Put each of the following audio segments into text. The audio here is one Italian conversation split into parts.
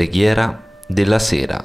Preghiera della sera.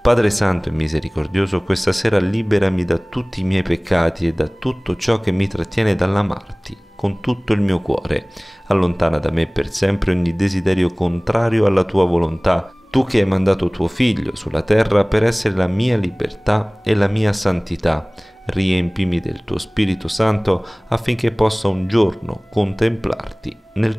Padre Santo e misericordioso, questa sera liberami da tutti i miei peccati e da tutto ciò che mi trattiene dall'amarti con tutto il mio cuore. Allontana da me per sempre ogni desiderio contrario alla tua volontà, tu che hai mandato tuo Figlio sulla terra per essere la mia libertà e la mia santità. Riempimi del tuo Spirito Santo affinché possa un giorno contemplarti nel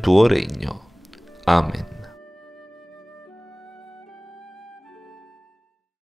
tuo regno. Amen.